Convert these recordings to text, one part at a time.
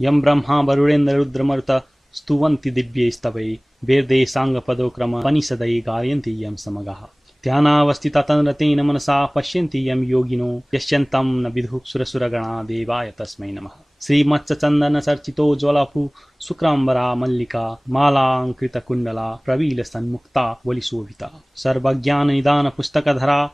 यं ब्रह्मा वरुणेन्द्ररुद्रमरुत स्तुवन्ति दिव्यैस्तवै वेदे साङ्गपदोक्रम पनिषदै गायन्ति यं समगः। ध्यानावस्थिता तन्रतेन मनसा पश्यन्ति यं योगिनो यश्यन्तं न विदुः सुरसुरगणा देवाय तस्मै नमः। श्रीमत्सचन्दनचर्चितोज्ज्वलपु शुक्राम्बरा मल्लिका मालाङ्कृतकुण्डला प्रवीलसन्मुक्ता वलिशोभिता सर्वज्ञाननिदानपुस्तकधरा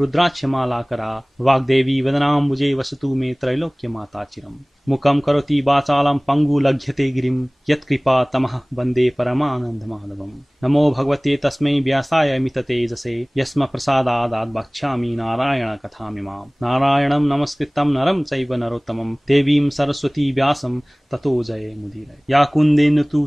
रुद्राक्षमालाकरा वाग्देवी वदनाम्बुजे वसतु मे त्रैलोक्यमाता चिरम्। मुखं करोति वाचालं पङ्गुलघ्यते गिरिं यत्कृपा तमः वन्दे परमानन्दमाधवम्। नमो भगवते तस्मै व्यासाय मिततेजसे यस्म प्रसादादात् वक्ष्यामि नारायणकथामिमाम् नारायणं नमस्कृतं नरं चैव नरोत्तमं देवीं सरस्वती व्यासं ततो जये मुदीरय या कुन्देन तु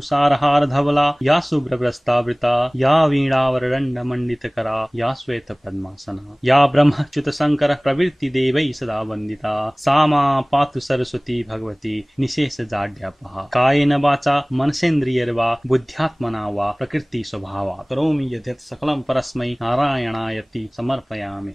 सारहारधवला या शुभ्रभ्रस्तावृता या वीणावरदण्डमण्डितकरा या श्वेतपद्मासना। या ब्रह्मच्युतशङ्करः प्रवृत्तिदेवैः सदा वन्दिता। सा मा पातु सरस्वती भगवती निशेषजाड्यापहा कायेन वाचा मनसेन्द्रियर्वा बुद्ध्यात्मना वा प्रकृति स्वभावा करोमि यद्यत् सकलं परस्मै नारायणायति समर्पयामि।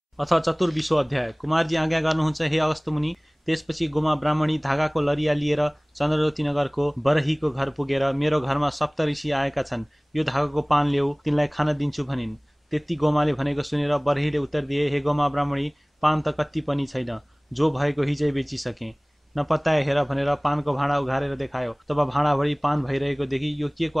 अथ चतुर्विश्व अध्याय। कुमारजी आज्ञा गर्नुहुन्छ हे अगस्त मुनि त्यसपछि गोमा ब्राह्मणी धागाको लरिया लिएर चन्द्रज्योति नगरको बरहीको घर पुगेर मेरो घरमा सप्तऋषि आएका छन्। यो धागाको पान ल्याऊ तिनलाई खान दिन्छु भनिन्। त्यति गोमाले भनेको सुनेर बरहीले उत्तर दिए हे गोमा ब्राह्मणी पान त कति पनि छैन। जो भएको हिजै बेचिसके। नपत्ताए हेर भनेर पानको भाँडा उघारेर देखायो। तब भाँडाभरि पान भइरहेको देखि यो के को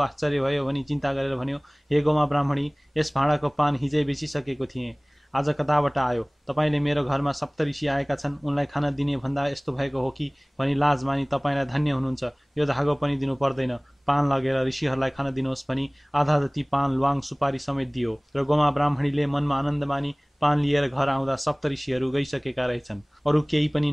आश्चर्य भयो भनी चिन्ता गरेर भन्यो हे गोमा ब्राह्मणी यस भाँडाको पान हिजै बेचिसकेको थिएँ। आज कताबाट आयो? तपाईँले मेरो घरमा सप्तऋषि आएका छन्। उनलाई खाना दिने भन्दा यस्तो भएको हो कि? भनी लाज मानी तपाईँलाई धन्य हुनुहुन्छ। यो धागो पनि दिनु पर्दैन। पान लगेर ऋषिहरूलाई खान दिनुहोस् भनी आधा जति पान ल्वाङ सुपारी समेत दियो। र गोमा ब्राह्मणीले मनमा आनन्द मानी पान लिएर घर आउँदा सप्त ऋषिहरू गइसकेका रहेछन्। अरू केही पनि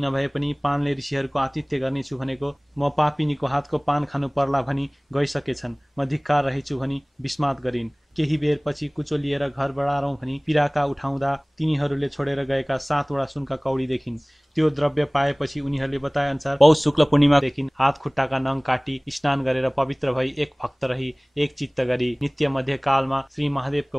नभए पनि पानले ऋषिहरूको आतिथ्य गर्नेछु भनेको म पापिनीको हातको पान खानु पर्ला भनी गइसकेछन्। म धिक्कार रहेछु भनी विस्मात गरिन्। केही बेरपछि कुचो लिएर घर बढारौँ भनी पिराका उठाउँदा तिनीहरूले छोडेर गएका सातवटा सुनका कौडी देखिन्। त्यो द्रव्य पाएपछि उनीहरूले बताए अनुसार पौष शुक्ल पूर्णिमादेखि हात खुट्टाका नङ काटी स्नान गरेर पवित्र भई एक भक्त रही एक चित्त गरी। नित्य मध्यकालमा श्री महादेवको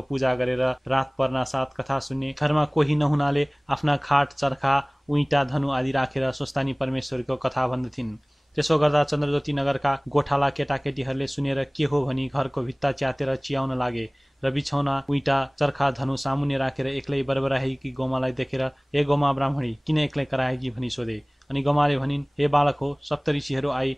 पूजा गरेर रात पर्ना साथ कथा सुन्ने। घरमा कोही नहुनाले आफ्ना खाट चर्खा उइटा धनु आदि राखेर स्वस्थानी परमेश्वरको कथा भन्दथिन्। त्यसो गर्दा चन्द्रज्योति नगरका गोठाला केटाकेटीहरूले सुनेर के हो भनी घरको भित्ता च्यातेर चियाउन लागे र बिछौना उइटा चर्खा धनु सामुन्य राखेर एक्लै बरबराएकी गोमालाई देखेर हे गोमा ब्राह्मणी किन एक्लै कराएकी भनी सोधे अनि गमाले भनिन् हे बालक हो सप्तऋषिहरू आई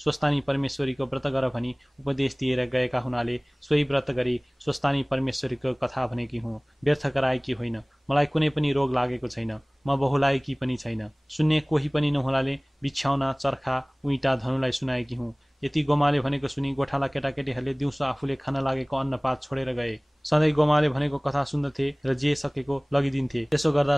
स्वस्थानी परमेश्वरीको व्रत गर भनी उपदेश दिएर गएका हुनाले सोही व्रत गरी स्वस्थानी परमेश्वरीको कथा भनेकी हुँ। व्यर्थ गराएकी होइन। मलाई कुनै पनि रोग लागेको छैन। म बहुलाएकी पनि छैन। सुन्ने कोही पनि नहोलाले बिछ्याउना चर्खा उइटा धनुलाई सुनाएकी हुँ। यति गोमाले भनेको सुनि गोठाला केटाकेटीहरूले दिउँसो आफूले खान लागेको अन्नपात छोडेर गए। सधैँ गोमाले भनेको कथा सुन्दथे र जे सकेको लगिदिन्थे। त्यसो गर्दा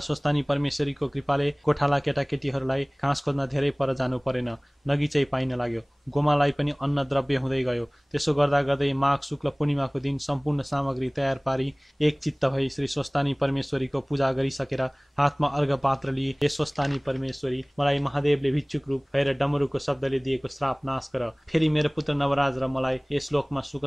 स्वस्तानी परमेश्वरीको कृपाले गोठाला केटाकेटीहरूलाई घाँस खोज्न धेरै पर जानु परेन। नगिचै पाइन लाग्यो। गोमालाई पनि अन्न द्रव्य हुँदै गयो। त्यसो गर्दा गर्दै माघ शुक्ल पूर्णिमाको दिन सम्पूर्ण सामग्री तयार पारी एक चित्त भई श्री स्वस्तानी परमेश्वरीको पूजा गरिसकेर हातमा अर्घ पात्र लिए हे स्वस्तानी परमेश्वरी मलाई महादेवले भिक्षुक रूप भएर डमरुको शब्दले दिएको श्राप नाश गर। फेरि मेरो पुत्र नवराज र मलाई यस लोकमा सुख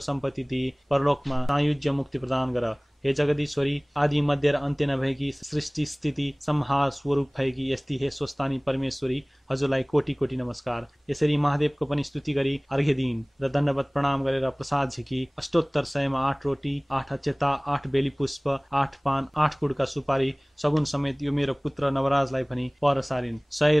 सम्पत्ति दिए परलोकमा सायुज्य मुक्ति प्रदान गर। हे जगदीश्वरी आदि मध्य र अन्त्य नभएकी सृष्टि स्थिति संहार स्वरूप भएकी यस्ती हे स्वस्तानी परमेश्वरी हजुरलाई कोटी कोटी नमस्कार। यसरी महादेवको पनि स्तुति गरी अर्घ्य दिइन् र दण्डवत प्रणाम गरेर प्रसाद झिकी अष्टोत्तर सयमा आठ रोटी आठ अचेता आठ बेली पुष्प आठ पान आठ कुडका सुपारी सगुन समेत यो मेरो पुत्र नवराजलाई पनि पर सारिन्। सय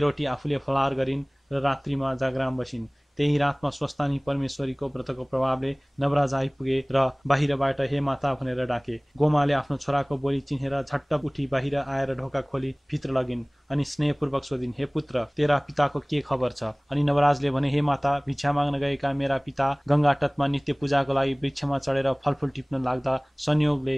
रोटी आफूले फलार गरिन् र रात्रिमा जागराम बसिन्। त्यही रातमा स्वस्तानी परमेश्वरीको व्रतको प्रभावले नवराज आइपुगे र बाहिरबाट हे माता भनेर डाके। गोमाले आफ्नो छोराको बोली चिनेर झट्ट उठी बाहिर आएर ढोका खोली भित्र लगिन् अनि स्नेहपूर्वक सोधिन् हे पुत्र तेरा पिताको के खबर छ? अनि नवराजले भने हे माता भिक्षा माग्न गएका मेरा पिता गङ्गा तटमा नित्य पूजाको लागि वृक्षमा चढेर फलफुल टिप्न लाग्दा संयोगले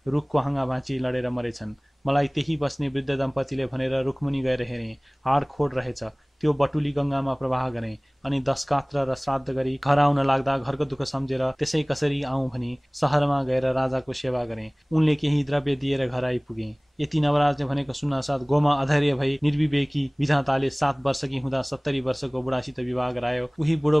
रुखको हाँगा भाँची लडेर मरेछन्। मलाई त्यही बस्ने वृद्ध दम्पतिले भनेर रुखमुनि गएर हेरेँ हाड खोड रहेछ त्यो बटुली गङ्गामा प्रवाह गरेँ। अनि दस कात्र र श्राद्ध गरी घर आउन लाग्दा घरको दुःख सम्झेर त्यसै कसरी आउँ भनी सहरमा गएर राजाको सेवा गरे। उनले केही द्रव्य दिएर घर आइपुगे। यति नवराजले भनेको सुन्नासाथ गोमा अधैर्य भई निर्विवेकी विधाताले सात वर्षकी हुँदा सत्तरी वर्षको बुढासित विवाह गरायो। उही बुढो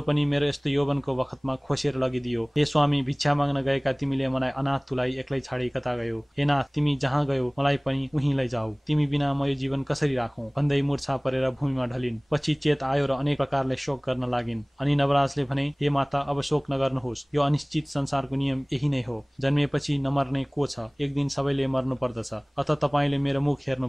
पनि मेरो यस्तो यौवनको वखतमा खोसेर लगिदियो। हे स्वामी भिक्षा माग्न गएका तिमीले मलाई अनाथ तुलाई एक्लै छाडी कता गयो? हे नाथ तिमी जहाँ गयो मलाई पनि उही लैजाऊ तिमी बिना म यो जीवन कसरी राखौँ? भन्दै मूर्छा परेर भूमिमा ढलिन्। पछि चेत आयो र अनेक प्रकारले शोक गर्न लागिन्। अनि नवराजले भने हे माता अब शोक नगर्नुहोस्। यो अनिश्चित संसारको नियम यही नै हो। जन्मेपछि नमर्ने को छ? एक दिन सबैले मर्नु पर्दछ। अत तपाईँले मेरो मुख हेर्नु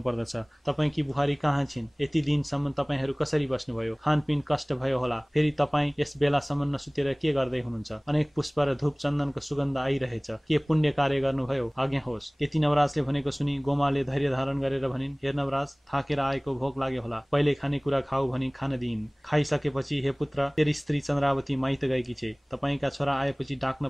पर्दछ। तपाईँकी बुहारी कहाँ छिन्? यति दिनसम्म तपाईँहरू कसरी बस्नुभयो? खानपिन कष्ट भयो होला। फेरि तपाईँ यस बेलासम्म नसुतेर के गर्दै हुनुहुन्छ? अनेक पुष्प र धूप चन्दनको सुगन्ध आइरहेछ। के पुण्य कार्य गर्नुभयो? आज्ञा होस् यति नवराजले भनेको सुनि गोमाले धैर्य धारण गरेर भनिन् हेर नवराज थाकेर आएको भोक लाग्यो होला। पहिले खानेकुरा खाऊ भनी खान दिइन्। खाइसकेपछि हे पुत्र तेरी स्त्री चन्द्रावती माइत गएकी छे तपाईँका छोरा आएपछि डाक्न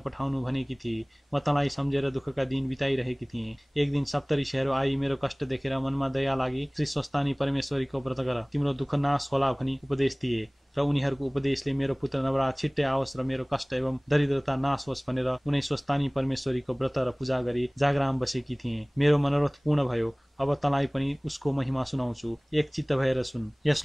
पठाउनु भनेकी थिए। म तँलाई सम्झेर दुःखका दिन बिताइरहेकी थिएँ। एक दिन सप्तऋषिहरू आई मेरो कष्ट देखेर मनमा दया लागि श्री स्वस्तानी परमेश्वरीको व्रत गर। तिम्रो दुःख नाश होला भनी उपदेश दिए र उनीहरूको उपदेशले मेरो पुत्र नवराज छिट्टै आओस् र मेरो कष्ट एवं दरिद्रता नाश होस् भनेर उनै स्वस्तानी परमेश्वरीको व्रत र पूजा गरी जागराम बसेकी थिए। मेरो मनोरथ पूर्ण भयो। अब तँलाई पनि उसको महिमा सुनाउँछु। एक चित्त भएर सुन। यस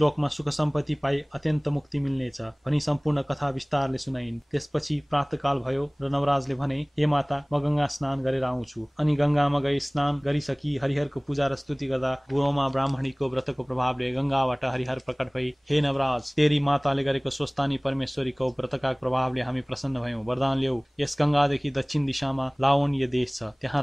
लोकमा सुख सम्पत्ति पाई अत्यन्त मुक्ति मिल्नेछ भनी सम्पूर्ण कथा विस्तारले सुनाइन्। त्यसपछि प्रातकाल भयो र नवराजले भने हे माता म गङ्गा स्नान गरेर आउँछु। अनि गङ्गामा गई स्नान गरिसकी हरिहरको पूजा र स्तुति गर्दा गुरुमा ब्राह्मणीको व्रतको प्रभावले गङ्गाबाट हरिहर प्रकट भई हे नवराज तेरी माताले गरेको स्वस्तानी परमेश्वरीको व्रतका प्रभावले हामी प्रसन्न भयौँ। वरदान ल्याऊ। यस गङ्गादेखि दक्षिण दिशामा लावण्य देश छ। त्यहाँ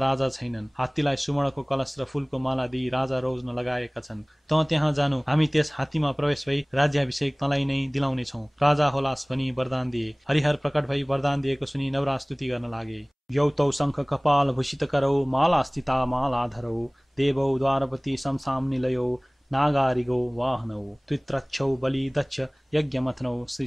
राजा छैनन्। हात्तीलाई सुवर्णको कलश र फुलको माला दिई राजा रोज्न लगाएका छन्। त त्यहाँ जानु हामी त्यस हात्तीमा प्रवेश भई राज्याभिषेक तँलाई नै दिलाउनेछौ राजा होलास भनी वरदान दिए। हरिहर प्रकट भई वरदान दिएको सुनि नवरास्तुति गर्न लागे। यौतौ शङ्ख कपाल भूषित करौ माला स्थिता मालाधरौ देवौ द्वारपति शमसाम निलयौ नागारिगो वाहनौ। त्रित्रक्षौ बलि दक्ष यज्ञमथनौ श्री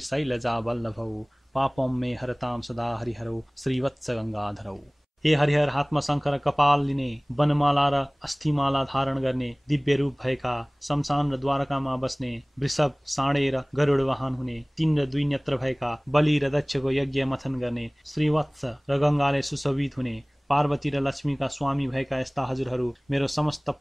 शैलजा वल्लभौ। पापम मे हरताम सदा हरिहरौ श्रीवत्स गङ्गाधरौ हे हरिहर हातमा शङ्ख र कपाल लिने वनमाला र अस्थिमाला धारण गर्ने दिव्य रूप भएका शमशान र द्वारकामा बस्ने वृषभ साँडे र गरुड वाहन हुने तीन र दुई नेत्र भएका बलि र दक्षको यज्ञ मथन गर्ने श्रीवत्स र गङ्गाले सुशोभित हुने पार्वती र लक्ष्मीका स्वामी भएका यस्ता हजुरहरू मेरो समस्त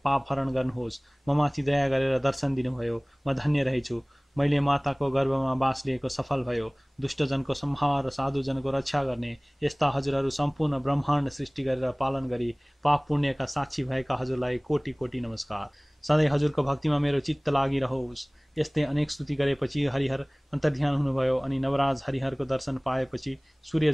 पाप हरण गर्नुहोस्। माथि दया गरेर दर्शन दिनुभयो। म धन्य रहेछु। मैले माताको गर्भमा बास लिएको सफल भयो। दुष्टजनको संहार र साधुजनको रक्षा गर्ने यस्ता हजुरहरू सम्पूर्ण ब्रह्माण्ड सृष्टि गरेर पालन गरी पाप पुण्यका साक्षी भएका हजुरलाई कोटी कोटी नमस्कार। सधैँ हजुरको भक्तिमा मेरो चित्त लागिरहोस्। यस्तै अनेक स्तुति गरेपछि हरिहर अन्तर्ध्यान हुनुभयो अनि नवराज हरिहरको दर्शन पाएपछि सूर्य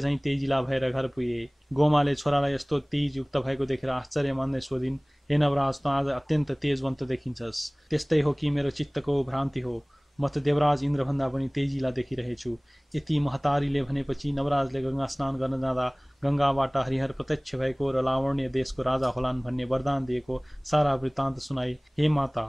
झैँ तेजिला भएर घर पुगे। गोमाले छोरालाई यस्तो तेजयुक्त भएको देखेर आश्चर्य मान्दै सोधिन् हे नवराज त आज अत्यन्त तेजवन्त देखिन्छस्। त्यस्तै हो कि मेरो चित्तको भ्रान्ति हो। म त देवराज इन्द्रभन्दा पनि तेजीलाई देखिरहेछु। यति महतारीले भनेपछि नवराजले गङ्गा स्नान गर्न जाँदा गङ्गाबाट हरिहर प्रत्यक्ष भएको र लावण्य देशको राजा होलान् भन्ने वरदान दिएको सारा वृत्तान्त सुनाई हे माता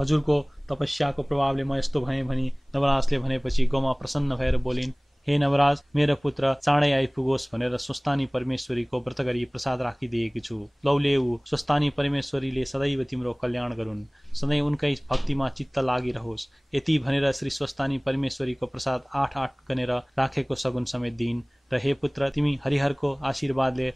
हजुरको तपस्याको प्रभावले म यस्तो भएँ भनी नवराजले भनेपछि गौमा प्रसन्न भएर बोलिन् हे नवराज मेरो पुत्र चाँडै आइपुगोस् भनेर स्वस्थानी परमेश्वरीको व्रत गरी प्रसाद राखिदिएकी छु। लौलेउ स्वस्थानी परमेश्वरीले सदैव तिम्रो कल्याण गरून्। सधैँ उनकै भक्तिमा चित्त लागिरहोस्। यति भनेर श्री स्वस्थानी परमेश्वरीको प्रसाद आठ आठ गनेर राखेको सगुन समेत दिइन्। र हे पुत्र तिमी हरिहरको आशीर्वादले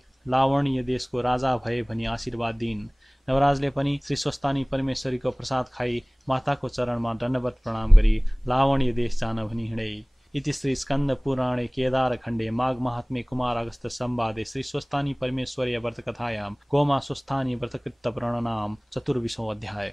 लावण्य देशको राजा भए भनी आशीर्वाद दिइन्। नवराजले पनि श्री स्वस्थानी परमेश्वरीको प्रसाद खाई माताको चरणमा दण्डवत प्रणाम गरी लावण्य देश जान भनी हिँडे। इति श्री स्कन्दपुराणे केदारखण्डे माघ महात्मे कुमार अगस्त संवादे श्री स्वस्थानी परमेश्वर्य व्रतकथायां गोमा स्वस्थानी व्रतकृत प्रणनाम चतुर्विशो अध्याय